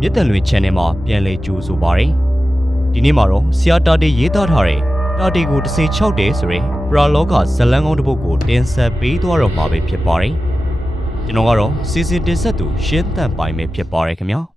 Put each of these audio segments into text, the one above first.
မြစ်တန်လွင် channel မှာပြန်လည်ကြိုဆိုပါရစေ။ဒီနေ့မှာတော့ဆရာတာတေရေးသားထားတဲ့တာတေကိုတစ်စေ6တယ်ဆိုရင်ပရာလောကဇလန်းကောင်းတစ်ပုဒ်ကိုတင်ဆက်ပေးသွားတော့မှာပဲဖြစ်ပါတယ်။ကျွန်တော်ကတော့စီစဉ်တင်ဆက်သူရှင်းတန်ပိုင်ပဲဖြစ်ပါတယ်ခင်ဗျာ။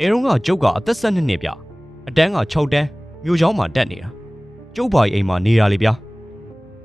အဲရုံးကကျုပ်ကအသက်12နှစ်ဗျ။အတန်းက6တန်းမြို့ချောင်းမှာတက်နေတာ။ကျုပ်ပါအိမ်မှာနေတာလေဗျာ။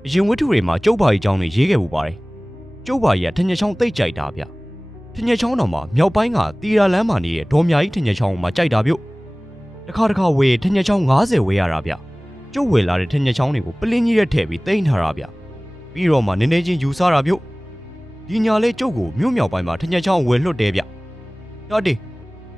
အရင်ဝတ္ထုတွေမှာကျုပ်ပါကြီးအကြောင်းတွေရေးခဲ့ပူပါတယ်။ကျုပ်ပါကြီးကထညက်ချောင်းတိတ်ကြိုက်တာဗျ။ထညက်ချောင်းတော်မှာမြောက်ပိုင်းကတီရာလမ်းမှာနေတဲ့ဒေါ်မြကြီးထညက်ချောင်းမှာကြိုက်တာပြုတ်။တစ်ခါတစ်ခါဝေထညက်ချောင်း90ဝေရတာဗျ။ကျုပ်ဝေလာတဲ့ထညက်ချောင်းတွေကိုပလင်းကြီးရက်ထည့်ပြီးတိမ့်ထားတာဗျ။ပြီးတော့မှနည်းနည်းချင်းယူဆတာပြုတ်။ဒီညာလေးကျုပ်ကိုမြို့မြောက်ပိုင်းမှာထညက်ချောင်းဝေလွတ်တယ်ဗျ။တော်တယ်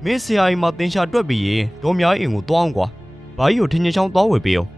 မင်းဆရာကြီးမှာတင်ရှာတွက်ပြီးရင်ဒေါ်မြကြီးအိမ်ကိုသွားအောင်ကွာ။ဘာကြီးကိုထညက်ချောင်းသွားဝေပေးအောင်။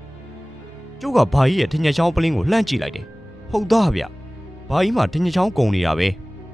ကျုပ်ကဘာကြီးရဲ့ထညက်ချောင်းပလင်းကိုလှမ်းကြည့်လိုက်တယ်။ဟုတ်သားဗျ။ဘာကြီးမှာထညက်ချောင်းကုန်နေတာပဲ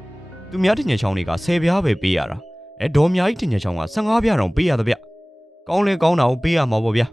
။သူများထညက်ချောင်းတွေက10ပြားပဲပေးရတာ။အဲဒေါ်မြကြီးထညက်ချောင်းက15ပြားတောင်ပေးရတဲ့ဗျ။ကောင်းလဲကောင်းတာကိုပေးရမှာပေါ့ဗျာ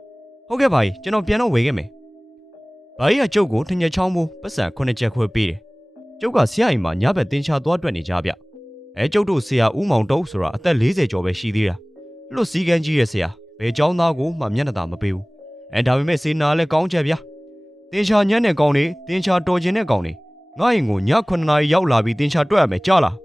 ။ဟုတ်ကဲ့ဘာကြီးကျွန်တော်ပြန်တော့ဝေခဲ့မယ်။ဘာကြီးကကျုပ်ကိုထညက်ချောင်းမိုးပတ်စံ9ချက်ခွဲပေးတယ်။ကျုပ်ကဆရာကြီးမှာညဘက်တင်ချသွားတွက်နေကြဗျ။အဲကျုပ်တို့ဆရာဦးမောင်တုံးဆိုတာအသက်40ကျော်ပဲရှိသေးတာ။လွတ်စည်းကမ်းကြီးရဲ့ဆရာဘယ်เจ้าသားကိုမှမျက်နှာသာမပေးဘူး။ အဲဒါပေမဲ့စေနာလည်းကောင်းချက်ဗျာ။တင်ချာညံ့တဲ့ကောင်တွေတင်ချာတော်ကျင်တဲ့ကောင်တွေငါ့ရင်ကိုည9နာရီရောက်လာပြီးတင်ချာတွက်ရမယ်ကြားလား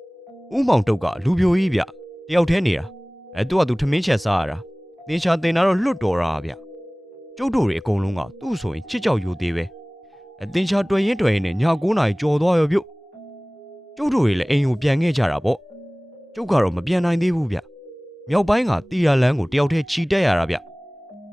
။ဦးမောင်တုတ်ကလူပြိုကြီးဗျ။တယောက်တည်းနေတာ။အဲသူကသူထမင်းချက်စားရတာ။တင်ချာတင်တာတော့လွတ်တော်တာဗျ။ကျုပ်တို့တွေအကုန်လုံးကသူ့ဆိုရင်ချစ်ကြောက်ယူသေးပဲ။အဲတင်ချာတွယ်ရင်တွယ်ရင်နဲ့ည9နာရီကြော်သွားရောပြုတ်။ကျုပ်တို့တွေလည်းအိမ်ကိုပြန်ခဲ့ကြတာပေါ့။ကျုပ်ကတော့မပြန်နိုင်သေးဘူးဗျ။မြောက်ပိုင်းကတီယာလန်းကိုတယောက်တည်းခြီတက်ရတာဗျ။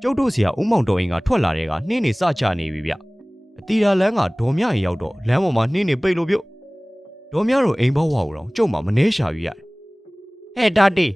ကျုပ်တို့စီကဦးမောင်တော်ရင်ကထွက်လာတဲ့ကနှင်းနေစချနေပြီဗျ။အတီယာလန်းကဒေါ်မြရင်ရောက်တော့လမ်းပေါ်မှာနှင်းနေပိတ်လို့ပြုတ်။ဒေါ်မြတို့အိမ်ဘောက်ဝါကိုတော့ကျုပ်မှမနှဲရှာယူရတယ်ဟဲ့ဒါတီ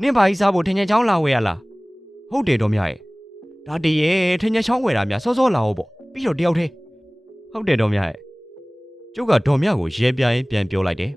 နင့်ဘာကြီးစားဖို့ထင်ချင်ချောင်းလာဝဲရလား။ဟုတ်တယ်ဒေါ်မြရဲ့။ဒါတည်းရဲ့ထင်ချချောင်းဝယ်တာများစောစောလာအောင်ပေါ့။ပြီးတော့တယောက်တည်း။ဟုတ်တယ်ဒေါ်မြရဲ့။ကျုပ်ကဒေါ်မြကိုရဲပြရင်ပြန်ပြောလိုက်တယ်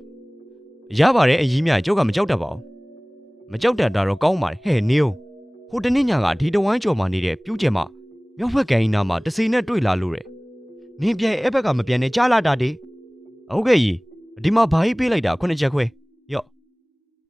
။ရပါတယ်အကြီးမြကျုပ်ကမကြောက်တတ်ပါဘူး။မကြောက်တတ်တာတော့ကောင်းပါတယ်ဟဲ့နေဦး။ ဟိုတနေ့ညကဒီတဝမ်းကျော်မှာနေတဲ့ပြူးကျဲမမြောက်ဘက်ကန်ကြီးနာမှာတစီနဲ့တွေ့လာလို့တယ်။နင်းပြန်အဲ့ဘက်ကမပြန်နဲ့ကြားလာတာဒီ။ဟုတ်ကဲ့ကြီးဒီမှာဘာကြီးပေးလိုက်တာခုနှစ်ချက်ခွဲ။ယော့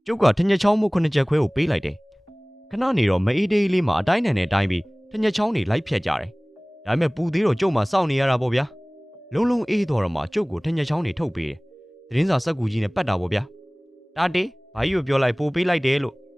ကျုပ်ကထညက်ချောင်းမို့ခုနှစ်ချက်ခွဲကိုပေးလိုက်တယ်။ခဏနေတော့မအေးတေးလေးမှာအတိုင်းနံနဲ့တိုင်းပြီးထညက်ချောင်းတွေလိုက်ဖြတ်ကြတယ်။ဒါပေမဲ့ပူသေးတော့ကျုပ်မှစောင့်နေရတာပေါ့ဗျာ။လုံးလုံးအေးတော့တော့မှကျုပ်ကိုထညက်ချောင်းတွေထုတ်ပေးတယ်။သတင်းစာစက်ကူကြီးနဲ့ပတ်တာပေါ့ဗျာ။ဒါတေးဘာကြီးကိုပြောလိုက်ပို့ပေးလိုက်တယ်လို့။အော်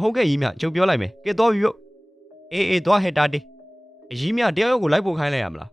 ဟုတ်ကဲ့ကြီးမြကျုပ်ပြောလိုက်မယ်။ကဲတော့ပြီပြုတ်။အေးအေးသွားဟဲ့တာတေး။အကြီးမြတယောက်ယောက်ကိုလိုက်ပို့ခိုင်းလိုက်ရမလား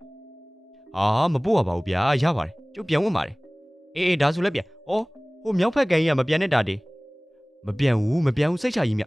။အာမပို့ရပါဘူးဗျာရပါတယ်။ကျုပ်ပြန်ဝင်ပါတယ်။အေးအေးဒါဆိုလည်းပြန်။အော်ဟိုမြောက်ဖက်ကန်ကြီးကမပြန်နဲ့တာတေး။မပြန်ဘူးမပြန်ဘူးစိတ်ချကြီးမြ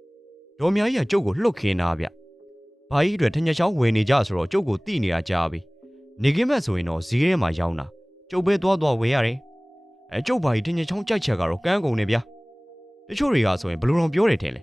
။ဒေါ်မြကြီးကကျုပ်ကိုလှုပ်ခင်းတာဗျ။ဘာကြီးအတွက်ထညက်ချောင်းဝင်နေကြဆိုတော့ကျုပ်ကိုတိနေတာကြားပြီ။နေကင်းမဲ့ဆိုရင်တော့ဈေးထဲမှာရောင်းတာ။ကျုပ်ပဲသွားသွားဝယ်ရတယ်။အဲကျုပ်ဘာကြီးထညက်ချောင်းကြိုက်ချက်ကတော့ကန်းကုန်နေဗျာ။ တချို့တွေကဆိုရင်ဘယ်လိုတော့ပြောတယ်ထင်လဲ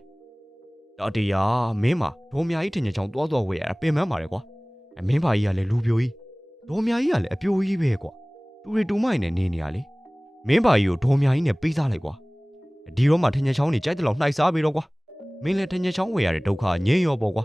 ။တော်တရားမင်းမဒေါ်မြကြီးထညက်ချောင်းသွားသွားဝယ်ရတာပင်ပန်းပါတယ်ကွာ။အမင်းဘာကြီးကလည်းလူပြိုကြီး။ဒေါ်မြကြီးကလည်းအပြိုကြီးပဲကွာ။တူရီတူမိုင်နဲ့နေနေရလေ။မင်းဘာကြီးကိုဒေါ်မြကြီးနဲ့ပေးစားလိုက်ကွာ။ဒီတော့မှထညက်ချောင်းနေကြိုက်တယ်လို့နှိုက်စားပြီတော့ကွာ။မင်းလည်းထညက်ချောင်းဝယ်ရတဲ့ဒုက္ခငြိမ်းရောပေါ့ကွာ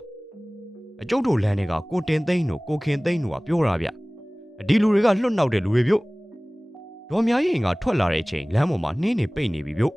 ။အကျုပ်တို့လမ်းတွေကကိုတင်သိန်းတို့ကိုခင်သိန်းတို့ကပြောတာဗျ။ဒီလူတွေကလွတ်နောက်တဲ့လူတွေပြုတ်။ဒေါ်မြကြီးကထွက်လာတဲ့အချိန်လမ်းပေါ်မှာနှင်းနေပိတ်နေပြီပြု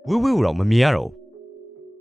တ်။ဝေးဝေးတော့မမြင်ရတော့ဘူး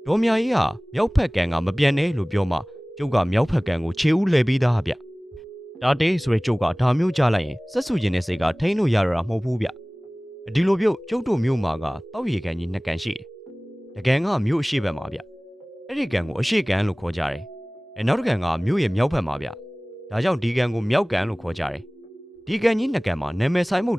။ဒေါ်မြကြီးကမြောက်ဖက်ကန်ကမပြန်နဲ့လို့ပြောမှကျုပ်ကမြောက်ဖက်ကန်ကိုခြေဦးလှည့်ပေးသားဗျ။ဒါတေးဆိုရဲကျုပ်ကဒါမျိုးကြားလိုက်ရင်စက်ဆူကျင်တဲ့စိတ်ကထိန်းလို့ရတော့တာမဟုတ်ဘူးဗျ။ဒီလိုပြုတ်ကျုပ်တို့မြို့မှာကတောက်ရီကန်ကြီးနှစ်ကန်ရှိတယ်။တကန်ကမြို့အရှိဘက်မှာဗျ။အဲ့ဒီကန်ကိုအရှိကန်လို့ခေါ်ကြတယ်။အဲနောက်တစ်ကန်ကမြို့ရဲ့မြောက်ဘက်မှာဗျ။ဒါကြောင့်ဒီကန်ကိုမြောက်ကန်လို့ခေါ်ကြတယ်။ဒီကန်ကြီးနှစ်ကန်မှာနာမည်ဆိုင်မှု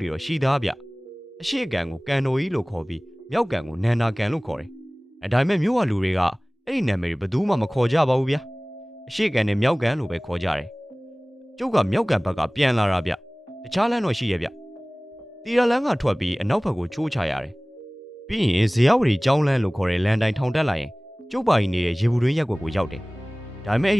တွေတော့ရှိသားဗျ။အရှိကန်ကိုကန်တော်ကြီးလို့ခေါ်ပြီး မြောက်ကန်ကိုနန္နာကန်လို့ခေါ်တယ်။အဲဒါပေမဲ့မြို့ကလူတွေကအဲ့ဒီနာမည်တွေဘယ်သူမှမခေါ်ကြပါဘူးဗျ။အရှိကန်နဲ့မြောက်ကန်လို့ပဲခေါ်ကြတယ်။ကျုပ်ကမြောက်ကန်ဘက်ကပြန်လာတာဗျ။တခြားလမ်းတော့ရှိရဲ့ဗျ။တီရလန်းကထွက်ပြီးအနောက်ဘက်ကိုချိုးချရတယ်။ပြီးရင်ဇေယဝတီကျောင်းလန်းလို့ခေါ်တဲ့လမ်းတိုင်းထောင်တက်လာရင်ကျုပ်ပါရင်နေတဲ့ရေဘူးတွင်းရက်ွက်ကိုရောက်တယ်။ဒါပေမဲ့အဲ့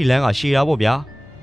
ဒီလမ်းကရှည်တာပေါ့ဗျာ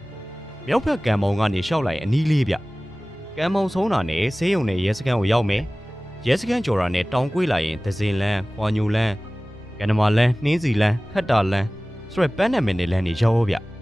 ။မြောက်ဘက်ကံမောင်ကနေရှောက်လိုက်ရင်အနီးလေးဗျ။ကံမောင်ဆုံးတာနဲ့ဆေးရုံနဲ့ရဲစခန်းကိုရောက်မယ်။ ရဲစခန်းကျော်တာနဲ့တောင်ကွေးလာရင်ဒဇင်လန်း၊ဟွာညိုလန်း၊ကန္နမာလန်း၊နှင်းစီလန်း၊ခတ်တာလန်းဆိုရယ်ပန်းနာမည်နဲ့လမ်းတွေရောက်ဗျ။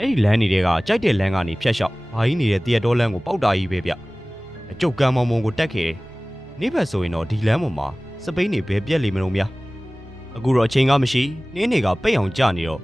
အဲ့ဒီလမ်းနေတဲ့ကကြိုက်တဲ့လမ်းကနေဖြတ်လျှောက်ဘာကြီးနေတဲ့တရက်တော်လမ်းကိုပေါက်တာကြီးပဲဗျအကျုပ်ကံမောင်မောင်ကိုတက်ခဲ့တယ်နေ့ဘက်ဆိုရင်တော့ဒီလမ်းပေါ်မှာစပိန်နေဘယ်ပြက်လိမ့်မလို့များအခုတော့အချိန်ကမရှိနှင်းတွေကပိတ်အောင်ကြနေတော့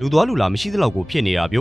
လူသွားလူလာမရှိသလောက်ကိုဖြစ်နေတာဗျ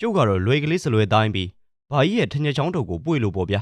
ကျုပ်ကတော့လွယ်ကလေးစလွယ်တိုင်းပြီးဘာကြီးရဲ့ထညက်ချောင်းတုပ်ကိုပွေလို့ပေါ့ဗျာ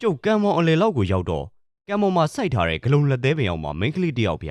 ကျုပ်ကံမောင်အလေလောက်ကိုရောက်တော့ကံမောင်မှာစိုက်ထားတဲ့ဂလုံးလက်သေးပင်အောင်မှာမိန်းကလေးတစ်ယောက်ဗျ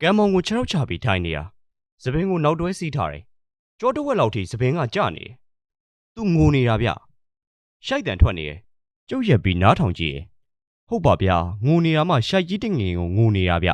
ကံမောင်ကိုခြေထောက်ချပြီးထိုင်နေတာစပင်းကိုနောက်တွဲစီးထားတယ်ကြောတဝက်လောက်ထိစပင်းကကြနေတယ်။သူငိုနေတာဗျ။ရှိုက်တန်ထွက်နေတယ်။ကျုပ်ရက်ပြီးနားထောင်ကြည့်တယ်။ဟုတ်ပါဗျာ။ငိုနေတာမှရှိုက်ကြီးတငင်ကိုငိုနေတာဗျ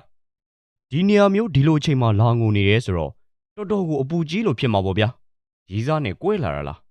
။ဒီနေရာမျိုးဒီလိုအချိန်မှလာငိုနေရဲဆိုတော့တော်တော်ကိုအပူကြီးလို့ဖြစ်မှာပေါ့ဗျာ။ရီးစားနဲ့ကွဲလာတာလား။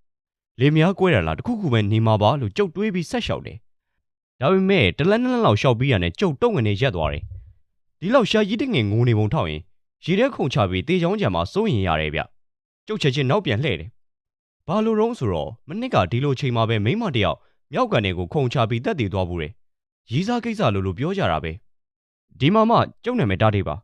လေများကွဲတာလားတခုခုပဲနေမှာပါလို့ကျုပ်တွေးပြီးဆက်လျှောက်တယ်။ဒါပေမဲ့တလက်နက်လောက်ရှောက်ပြီးရနဲ့ကျုပ်တုံငနေရက်သွားတယ်။ဒီလောက်ရှာကြီးတငင်ငိုနေပုံထောက်ရင်ရေထဲခုန်ချပြီးတေချောင်းကြံမှာစိုးရင်ရတယ်ဗျ။ကျုပ်ချက်ချင်းနောက်ပြန်လှည့်တယ်။ဘာလို့တုံးဆိုတော့မနစ်ကဒီလိုချိန်မှာပဲမိန်းမတစ်ယောက်မြောက်ကန်တွေကိုခုံချပြီးတက်တည်သွားဘူးတယ်။ရီးစားကိစ္စလို့လို့ပြောကြတာပဲ။ဒီမှာမှကျုပ်နာမည်တားသေးပါ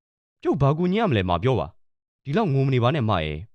။ကျုပ်ဘာကူညံ့မလဲမပြောပါ။ဒီလောက်ငိုမနေပါနဲ့မရဲ့။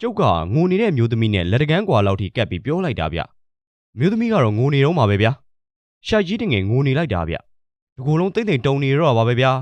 ကျုပ်ကငိုနေတဲ့မျိုးသမီးနဲ့လက်တကန်းကွာလောက်ထိကပ်ပြီးပြောလိုက်တာဗျ။မျိုးသမီးကတော့ငိုနေတော့မှာပဲဗျာ။ရှာကြီးတငယ်ငိုနေလိုက်တာဗျ။ဒီကိုယ်လုံးတိတ်တိတ်တုံနေတော့ပါပဲဗျာ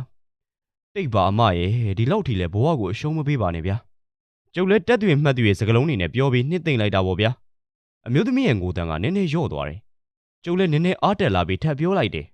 ။တိတ်ပါအမရဲ့ဒီလောက်ထိလဲဘဝကိုအရှုံးမပေးပါနဲ့ဗျာ။ကျုပ်လည်းတက်သွေမှတ်သွေစကလုံးနေနဲ့ပြောပြီးနှစ်သိမ့်လိုက်တာပေါ့ဗျာအမျိုးသမီးရဲ့ငိုတန်ကနည်းနည်းလျော့သွားတယ်ကျုပ်လည်းနည်းနည်းအားတက်လာပြီးထပ်ပြောလိုက်တယ်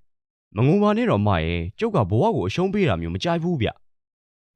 မငိုပါနဲ့တော့မရဲ့ကျုပ်ကဘဝကိုအရှုံးပေးတာမျိုးမကြိုက်ဘူးဗျ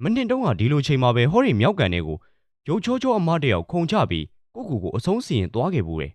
မနှင်တုံးကဒီလိုချိန်မှာပဲဟောရီမြောက်ကန်တွေကို ရုပ်ချောချောအမတယောက်ခုံချပြီးကိုကူကိုအဆုံးစီရင်သွားခဲ့ဘူးတယ်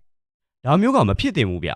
ဒါမျိုးကမဖြစ်သင့်ဘူးဗျ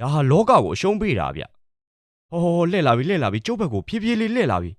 ဒါဟာလောကကိုအရှုံးပေးတာဗျဟောဟောလှဲ့လာပြီလှဲ့လာပြီကျုပ်ဘက်ကိုဖြည်းဖြည်းလေးလှဲ့လာပြီ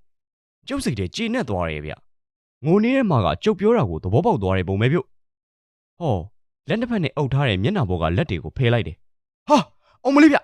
ကျုပ်စိတ်ထဲကြေနဲ့သွားတယ်ဗျငိုနေတဲ့မှာကကျုပ်ပြောတာကိုသဘောပေါက်သွားတဲ့ပုံပဲပြုတ်ဟောလက်တစ်ဖက်နဲ့အုပ်ထားတဲ့မျက်နှာပေါ်ကလက်တွေကိုဖယ်လိုက်တယ်ဟာအောင်မလေးဗျ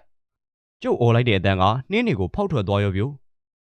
ကျုပ်អော်လိုက်တဲ့အတန်းကနှင်းတွေကိုဖောက်ထွက်သွားရောပြုတ်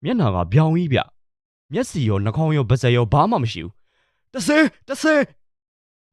မျက်နှာကပြောင်ကြီးဗျမျက်စီရောနှာခေါင်းရောပါးစပ်ရောဘာမှမရှိဘူး တဆဲတဆဲ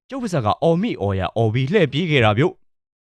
ကျုပ်ပါးစပ်ကအော်မိအော်ရအော်ပြီးလှည့်ပြေးခဲ့တာပြုတ်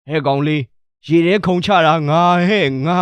ဟဲ့ကောင်လေးရေထဲခုံချတာငါဟဲ့ငါ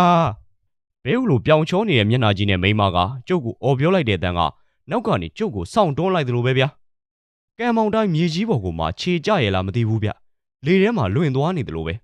ဘဲဦးလိုပြောင်ချောနေတဲ့မျက်နှာကြီးနဲ့မိန်းမကကျုပ်ကိုအော်ပြောလိုက်တဲ့အတန်းကနောက်ကနေကျုပ်ကိုစောင့်တွန်းလိုက်သလိုပဲဗျာကံမောင်တိုင်းမြေကြီးပေါ်ကိုမှခြေကြရဲ့လားမသိဘူးဗျလေထဲမှာလွင့်သွားနေသလိုပဲ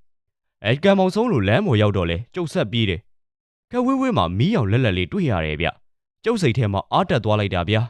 အဲကံမောင်ဆုံးလို့လမ်းပေါ်ရောက်တော့လဲကျုပ်ဆက်ပြေးတယ်ကဝေးဝေးမှာမီးရောင်လက်လက်လေးတွေ့ရတယ်ဗျကျုပ်စိတ်ထဲမှာအားတက်သွားလိုက်တာဗျာ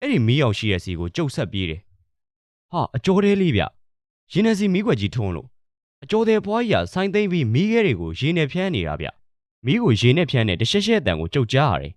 အဲ့ဒီမီးရောင်ရှိရဲ့စီကိုကျုပ်ဆက်ပြေးတယ်ဟာအကျော်သေးလေးဗျရင်းနေစီမီးခွက်ကြီးထုံးလို့အကျော်သေးဘွားကြီးကဆိုင်းသိမ့်ပြီးမီးခဲတွေကိုရေနဲ့ဖျန်းနေတာဗျမီးကိုရေနဲ့ဖျန်းတဲ့တရှက်ရှက်အတန်ကိုကျုပ်ကြားရတယ်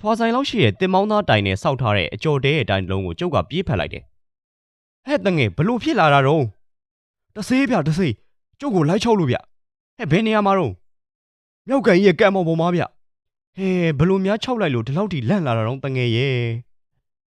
ထွာဆိုင်လောက်ရှိတဲ့တင်မောင်းသားတိုင်နဲ့စောက်ထားတဲ့အကျော်တဲရဲ့တိုင်တစ်လုံးကိုကျုပ်ကပြေးဖက်လိုက်တယ်။ဟဲ့တငယ်ဘလို့ဖြစ်လာတာတော့တဆေးဗျတဆေးကျုပ်ကိုလိုက်ချောက်လို့ဗျ။ဟဲ့ဘယ်နေရာမှာတော့မြောက်ကန်ကြီးရဲ့ကံမောင်ပေါ်မှာဗျ။ဟဲ့ဘလို့များချောက်လိုက်လို့ဒီလောက်ထိလန့်လာတာတော့တငယ်ရဲ့။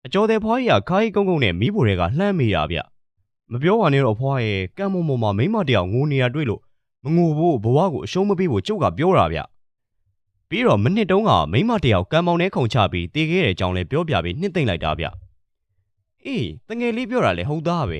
အကျော်တဲဖွားကြီးကခါးကြီးကုန်းကုန်းနဲ့မီးဖိုတွေကလှမ်းမိတာဗျ။မပြောပါနဲ့တော့ဖွားရဲ့ကံမောင်ပေါ်မှာမိမတယောက်ငိုနေတာတွေ့လို့မငိုဖို့ဘဝကိုအရှုံးမပေးဖို့ကျုပ်ကပြောတာဗျ။ ပြီးတော့မနှစ်တုန်းကမိန်းမတစ်ယောက်ကံမောင်နဲ့ခုန်ချပြီးတေးခဲ့တဲ့အကြောင်းလဲပြောပြပြီးနှစ်သိမ့်လိုက်တာဗျအေးတငယ်လေးပြောတာလဲဟုတ်သားပဲ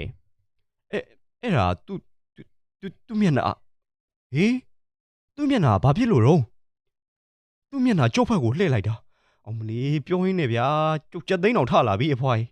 အဲအဲ့ဒါ तू तू तू မျက်နှာဟေး तू မျက်နှာဘာဖြစ်လို့တော့ तू မျက်နှာကျုပ်ဖက်ကိုလှည့်လိုက်တာ အောင်မလေးပြောရင်းနဲ့ဗျာကျုပ်ချက်သိန်းအောင်ထလာပြီအဖွားကြီး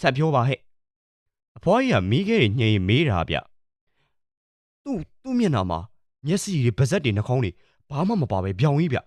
ဆက်ပြောပါဟဲ့အဖွားကြီးကမီးခဲတွေညှိရင်မေးတာဗျ तू तू မျက်နှာမှာမျက်စိတွေပါးစပ်တွေနှာခေါင်းတွေဘာမှမပါပဲပြောင်ကြီးဗျ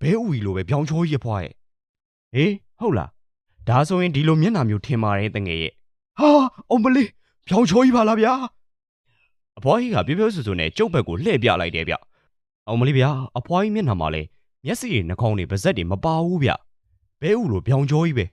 ဘဲဦလိုပဲပြောင်းချောကြီးဖွားရဲ့ဟေးဟုတ်လားဒါဆိုရင်ဒီလိုမျက်နှာမျိုးထင်ပါတယ်တငယ်ရဲ့ဟာအောင်မလေးပြောင်းချောကြီးပါလားဗျာအဖွားကြီးကပြောပြောဆိုဆိုနဲ့ကျုပ်ဘက်ကိုလှည့်ပြလိုက်တယ်ဗျအောင်မလေးဗျာအဖွားကြီးမျက်နှာမှာလဲမျက်စိတွေနှာခေါင်းတွေပါးစပ်တွေမပါဘူးဗျ ဘဲဥလိုပြောင်းချောကြီးပဲ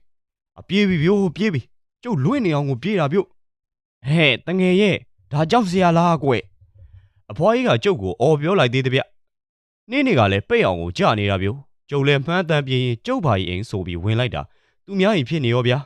အပြေးပြီဗျို့ပြေးပြီကျုပ်လွင့်နေအောင်ကိုပြေးတာဗျို့ဟဲ့တငယ်ရဲ့ဒါကြောက်စရာလားကွအဖွားကြီးကကျုပ်ကိုအော်ပြောလိုက်သေးတယ်ဗျနေ့နေ့ကလည်းပိတ်အောင်ကိုကြာနေတာဗျို့ကျုပ်လည်းမှန်းတမ်းပြင်းရင်ကျုပ်ဘာကြီးအိမ်ဆိုပြီးဝင်လိုက်တာသူများကြီးဖြစ်နေရောဗျာ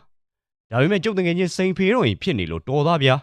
ဒါပေမဲ့ကျုပ်တငယ်ချင်းစိန်ဖေးတော့ရင်ဖြစ်နေလို့တော်သားဗျာ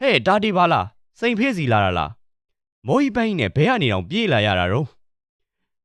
ဟဲ့တာတီပါလားစိန်ဖေးစီလာတာလားမော်ဟီပိုင်းနဲ့ဘဲကနေတော့ပြေးလာရတာတော့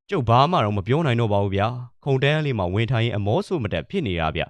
ကျုပ်ဘာမှတော့မပြောနိုင်တော့ပါဘူးဗျာ ခုံတန်းလေးမှာဝင်ထိုင်ရင်အမောဆိုးမတက်ဖြစ်နေတာဗျ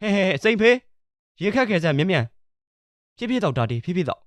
ဟဲ့ဟဲ့စိန်ဖေးရေခက်ခဲစမ်းမြ мян ဖြည်းဖြည်းတော့တာတီဖြည်းဖြည်းတော့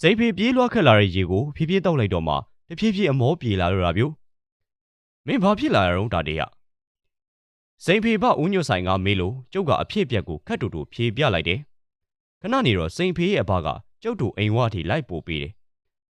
စိန်ဖေးပြေးလွှားခက်လာတဲ့ရေကိုဖြည်းဖြည်းတော့လိုက်တော့မှ တဖြည်းဖြည်းအမောပြေလာတော့တာဗျို့မင်းဘာဖြစ်လာရတော့တာတေးရစိန်ဖေဖဦးညွတ်ဆိုင်ကမေးလို့ကျုပ်ကအဖြစ်အပျက်ကိုခတ်တူတူဖြေပြလိုက်တယ် ခဏနေတော့စိန်ဖေးရဲ့အဘကကျုပ်တို့အိမ်ဝအထိလိုက်ပို့ပေးတယ်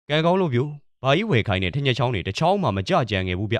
ကံကောင်းလို့ပြိုဘာကြီးဝယ်ခိုင်းတဲ့ထင်ရချောင်းတွေတစ်ချောင်းမှမကြကြံခဲ့ဘူးဗျ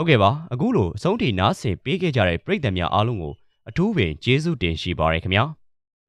ဟုတ်ကဲ့ပါအခုလိုအဆုံးထိနားဆင်ပေးခဲ့ကြတဲ့ပရိသတ်များအားလုံးကိုအထူးပင်ကျေးဇူးတင်ရှိပါရခင်ဗျာ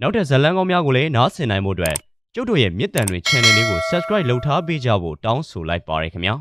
နောက်ထပ်ဇတ်လန်းကောင်းများကိုလည်းနားဆင်နိုင်ဖို့အတွက်ကျုပ်တို့ရဲ့မြစ်တန်တွင် channel လေးကို subscribe လုပ်ထားပေးကြဖို့တောင်းဆိုလိုက်ပါရခင်ဗျာ